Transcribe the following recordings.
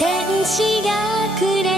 天使がくれ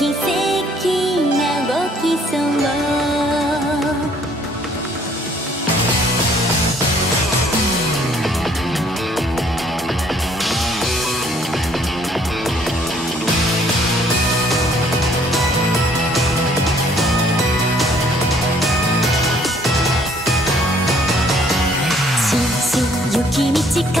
か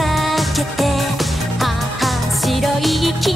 けて母白い息。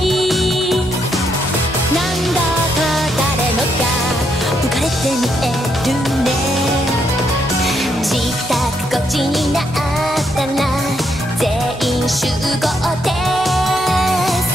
なんだか誰のか浮かれて見えるね。支度こっちになったら全員集合です。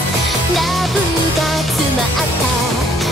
ラブが詰まった。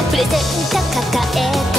プレゼント抱えて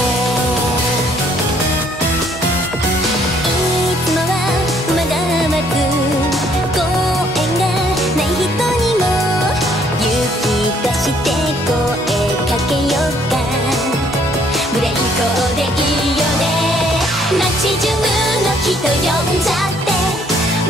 人呼んじゃって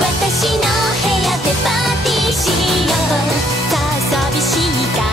私の部屋でパティーしようさあ寂しい顔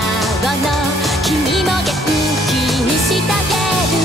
の君も元気にしてあげる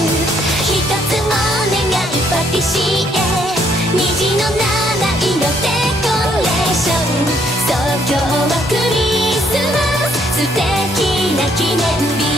一つの願いパティシエ虹の七色デコレーション。そう今日はクリスマス。素敵な記念日。